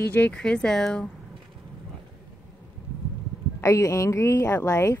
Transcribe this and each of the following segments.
DJ Crizzo. Are you angry at life?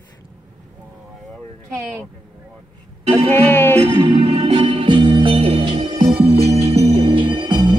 Okay. Okay.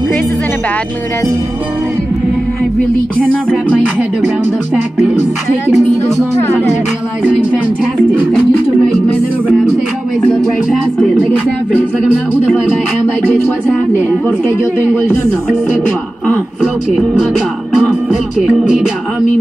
Chris is in a bad mood as I really cannot wrap my head around the fact it's taken me this long to finally realize I'm fantastic. I used to write my little raps, they'd always look right past it, like it's average, like I'm not who the fuck I am, like bitch, what's happening? Porque yo tengo el yo no, secua,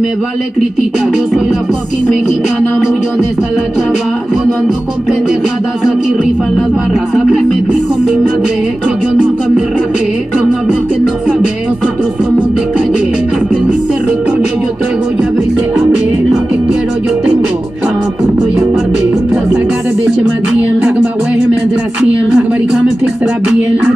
me vale critica, yo soy la fucking mexicana, muy honesta la chava, yo no ando con pendejadas, aquí rifan las barras, a mí me dijo mi madre que yo nunca me rajé, que no hables que no sabe, nosotros somos de calle, este es mi territorio, yo traigo llave y se abre, lo que quiero yo tengo, ah, punto y aparte, plus I got a bitch in my DM, talking about where her man did I see him, talking about the common pics that I be in, I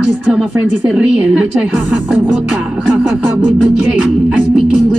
just tell my friends y se ríen, bitch I jaja con J, jajaja with the speak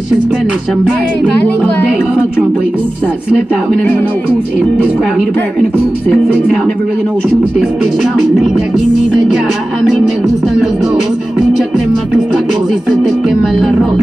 English and Spanish, I'm bilingual all day, fuck Trump, wait, oops, I slipped out, we don't know who's in this crowd, need a prayer and a crucifix, now never really know shoot this bitch down, ni de aquí ni de allá, a mí me gustan los dos, mucha crema tus tacos y se te quema el arroz,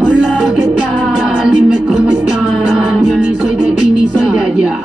hola, ¿qué tal? Dime cómo están, yo ni soy de aquí ni soy de allá.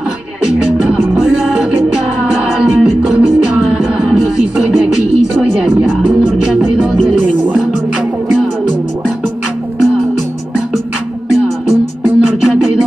Hola, ¿qué tal? Dime cómo están. Yo sí soy de aquí y soy de allá.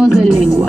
Dos de lengua.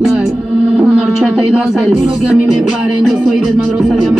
Like, Un horchata y dos de lengua. que a mí me paren, yo soy desmadrosa de a